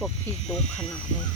บอกพริกดกขนาดเลย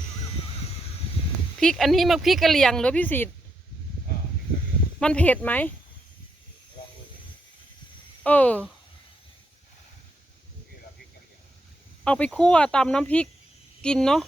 พริกอันนี้มาพริกกะเหรี่ยงหรือพี่สิทธิ์มันเผ็ดไหมเออ เอาไปคั่วตำน้ำพริกกินเนาะ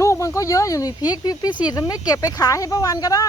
ลูกมันก็เยอะอยู่นี่พริกพี่พี่สิทธิ์มันไม่เก็บไปขายให้ป้าวันก็ได้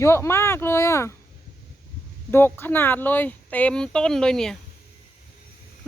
เยอะมากเลยอะดกขนาดเลย เต็มต้นเลยเนี่ย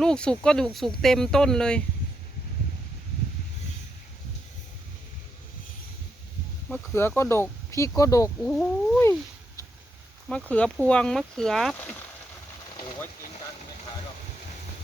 ลูกสุกก็ดูกสุกเต็มต้นเลย มะเขือก็ดกพริกก็ดกอุ้ยมะเขือพวงมะเขือ โอ้ไว้กินกันไม่ขายหรอก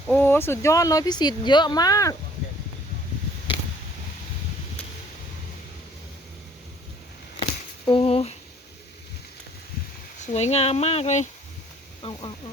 โอ้ สุดยอดเลยพี่สิทธิ์เยอะมาก โอ้ สวยงามมากเลย เอาเอาเอา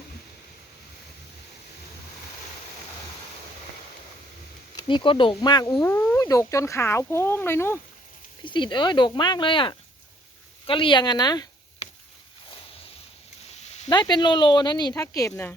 นี่ก็โดกมากอู้โดกจนขาวโพ้งเลยนู้พี่สิทธิ์เอ้ยโดกมากเลยอะกะเหรียงอะนะ ได้เป็นโลโลนะนี่ถ้าเก็บนะ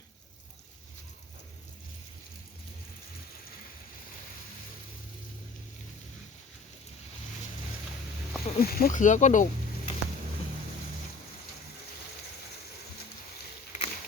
มะเขือก็ดก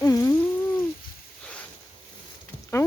อืมเอา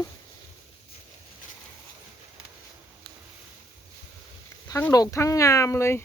ทั้งโดกทั้งงามเลย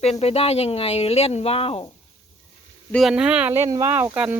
เป็นไปได้ยังไงเล่นว่าวเดือนห้าเล่นว่าวกัน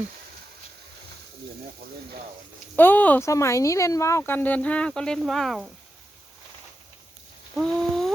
เรียนเนี่ยเขาเล่นว่าวอันนี้เออสมัยนี้เล่นว่าวกันเดือนห้าก็เล่นว่าวโอ้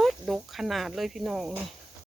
ยดกขนาดเลยพี่น้องเลย